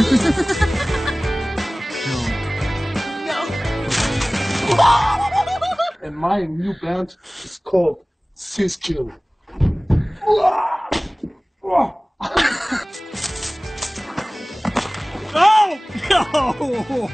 no. No. and my new band is called Siskill. oh! No!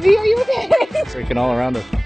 V, are you okay? Freaking all around us.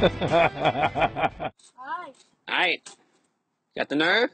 Hi. Alright. Got the nerve?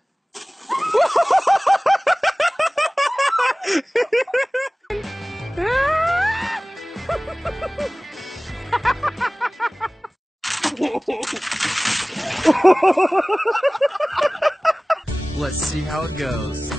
Let's see how it goes.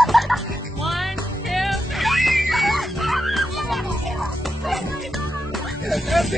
You got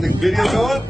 the video going?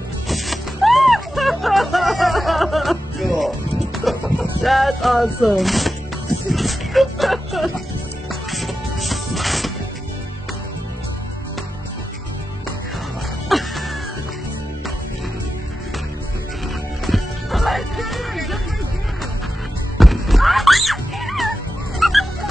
Cool. That's awesome.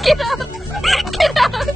Get out! Get out!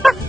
It's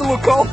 a little cold.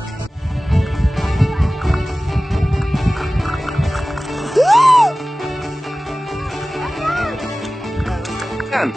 Again.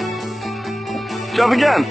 Jump again.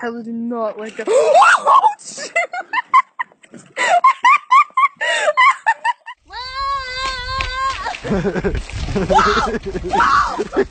Tyler, do not let go. Oh,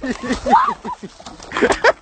shoot!